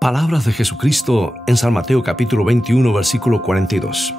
Palabras de Jesucristo en San Mateo capítulo 21 versículo 42.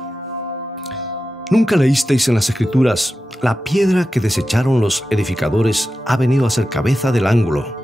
¿Nunca leísteis en las Escrituras, la piedra que desecharon los edificadores ha venido a ser cabeza del ángulo?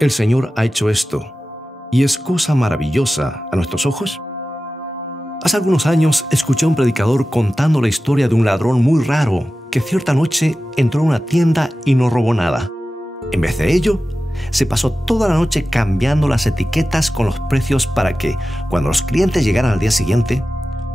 El Señor ha hecho esto, y es cosa maravillosa a nuestros ojos. Hace algunos años escuché a un predicador contando la historia de un ladrón muy raro que cierta noche entró a una tienda y no robó nada. En vez de ello, se pasó toda la noche cambiando las etiquetas con los precios para que, cuando los clientes llegaran al día siguiente,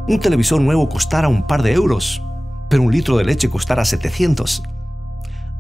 un televisor nuevo costara un par de euros, pero un litro de leche costara 700.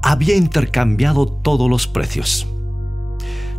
Había intercambiado todos los precios.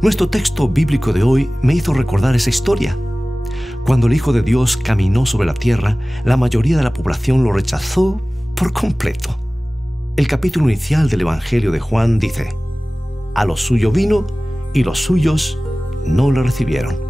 Nuestro texto bíblico de hoy me hizo recordar esa historia. Cuando el Hijo de Dios caminó sobre la tierra, la mayoría de la población lo rechazó por completo. El capítulo inicial del Evangelio de Juan dice, a lo suyo vino y los suyos no lo recibieron.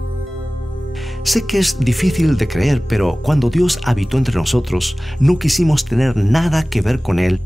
Sé que es difícil de creer, pero cuando Dios habitó entre nosotros, no quisimos tener nada que ver con Él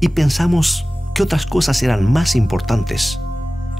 y pensamos que otras cosas eran más importantes.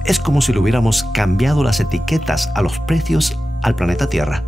Es como si le hubiéramos cambiado las etiquetas a los precios al planeta Tierra.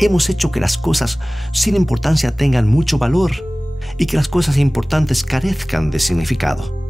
Hemos hecho que las cosas sin importancia tengan mucho valor y que las cosas importantes carezcan de significado.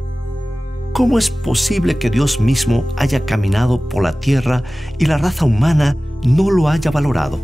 ¿Cómo es posible que Dios mismo haya caminado por la tierra y la raza humana no lo haya valorado?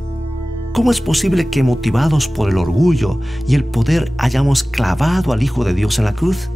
¿Cómo es posible que motivados por el orgullo y el poder hayamos clavado al Hijo de Dios en la cruz?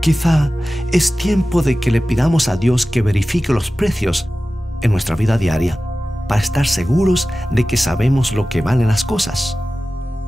Quizá es tiempo de que le pidamos a Dios que verifique los precios en nuestra vida diaria para estar seguros de que sabemos lo que valen las cosas.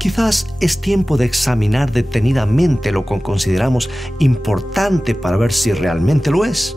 Quizás es tiempo de examinar detenidamente lo que consideramos importante para ver si realmente lo es.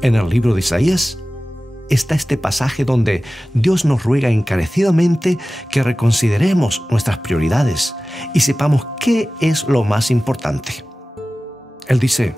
En el libro de Isaías está este pasaje donde Dios nos ruega encarecidamente que reconsideremos nuestras prioridades y sepamos qué es lo más importante. Él dice,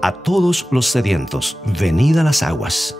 a todos los sedientos, venid a las aguas,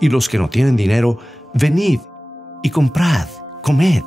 y los que no tienen dinero, venid y comprad, comed.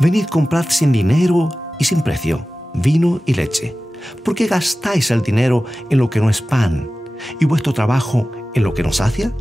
Venid, comprad sin dinero y sin precio, vino y leche. ¿Por qué gastáis el dinero en lo que no es pan y vuestro trabajo en lo que no sacia?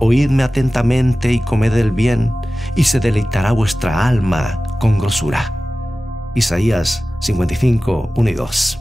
Oídme atentamente y comed el bien, y se deleitará vuestra alma con grosura. Isaías 55, 1 y 2.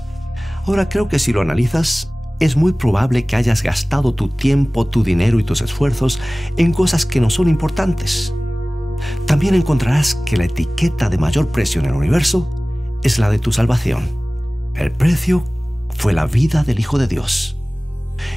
Ahora creo que si lo analizas, es muy probable que hayas gastado tu tiempo, tu dinero y tus esfuerzos en cosas que no son importantes también encontrarás que la etiqueta de mayor precio en el universo es la de tu salvación. El precio fue la vida del Hijo de Dios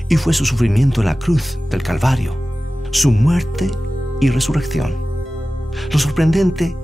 y fue su sufrimiento en la cruz del Calvario, su muerte y resurrección. Lo sorprendente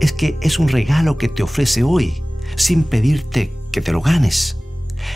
es que es un regalo que te ofrece hoy sin pedirte que te lo ganes.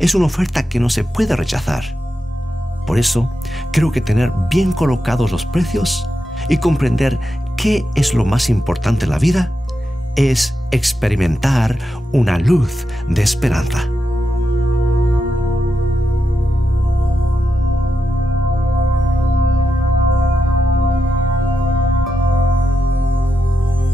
Es una oferta que no se puede rechazar. Por eso, creo que tener bien colocados los precios y comprender qué es lo más importante en la vida es experimentar una luz de esperanza.